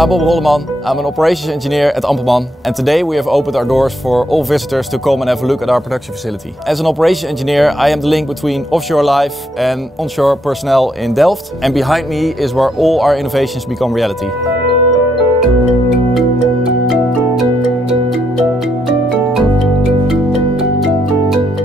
I'm Bob Rolleman. I'm an operations engineer at Ampelmann and today we have opened our doors for all visitors to come and have a look at our production facility. As an operations engineer I am the link between offshore life and onshore personnel in Delft and behind me is where all our innovations become reality.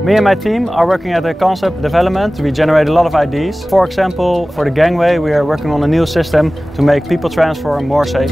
Me and my team are working at the concept development. We generate a lot of ideas. For example, for the gangway, we are working on a new system to make people transfer more safe.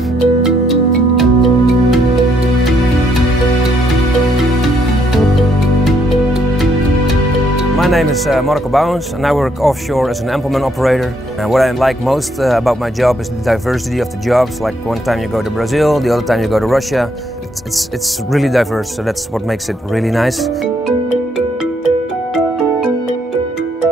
My name is uh, Marco Bouwens and I work offshore as an Ampelmann operator. And what I like most uh, about my job is the diversity of the jobs. Like one time you go to Brazil, the other time you go to Russia. It's, it's, it's really diverse, so that's what makes it really nice.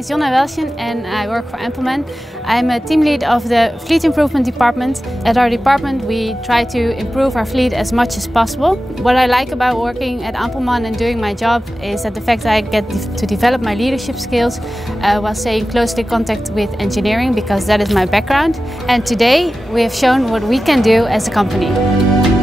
Is Jonna Welsjen and I work for Ampelmann. I'm a team lead of the Fleet Improvement Department. At our department we try to improve our fleet as much as possible. What I like about working at Ampelmann and doing my job is that the fact that I get to develop my leadership skills uh, while staying closely contact with engineering because that is my background. And today we have shown what we can do as a company.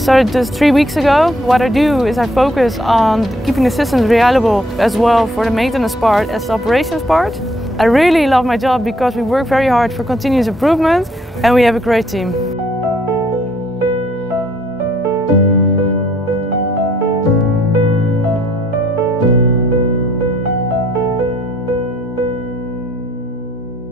Started just three weeks ago. What I do is I focus on keeping the systems reliable as well for the maintenance part as the operations part. I really love my job because we work very hard for continuous improvement and we have a great team.